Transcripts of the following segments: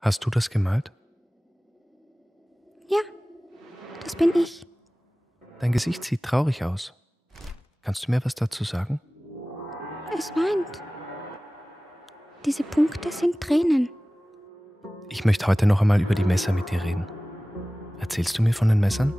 Hast du das gemalt? Ja, das bin ich. Dein Gesicht sieht traurig aus. Kannst du mir was dazu sagen? Es weint. Diese Punkte sind Tränen. Ich möchte heute noch einmal über die Messer mit dir reden. Erzählst du mir von den Messern?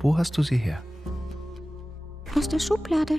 Wo hast du sie her? Aus der Schublade.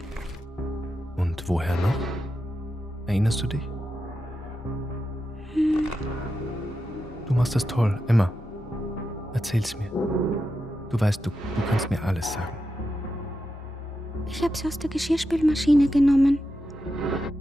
Und woher noch? Erinnerst du dich? Du machst das toll, Emma. Erzähl's mir. Du weißt, du, du kannst mir alles sagen. ich habe sie aus der Geschirrspülmaschine genommen.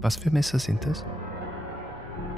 Was für Messer sind das?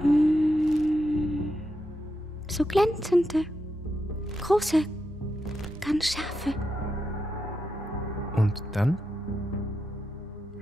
Hm, so glänzende. Große. Ganz scharfe. Und dann?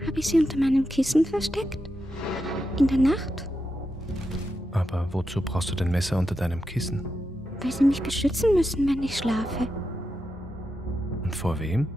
Habe ich sie unter meinem Kissen versteckt? In der Nacht? Aber wozu brauchst du denn Messer unter deinem Kissen? Weil sie mich beschützen müssen, wenn ich schlafe. Und vor wem?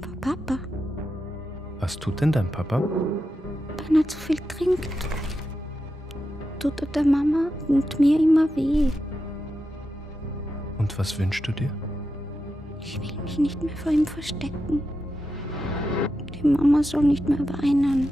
Vor Papa. Was tut denn dein Papa? Wenn er zu viel trinkt, tut er der Mama und mir immer weh. Und was wünschst du dir? Ich will mich nicht mehr vor ihm verstecken. Die Mama soll nicht mehr weinen.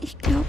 Ich glaube,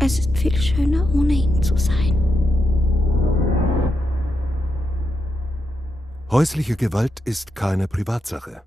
es ist viel schöner, ohne ihn zu sein. Häusliche Gewalt ist keine Privatsache.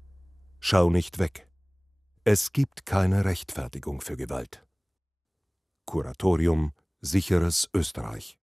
Schau nicht weg. Es gibt keine Rechtfertigung für Gewalt. Kuratorium Sicheres Österreich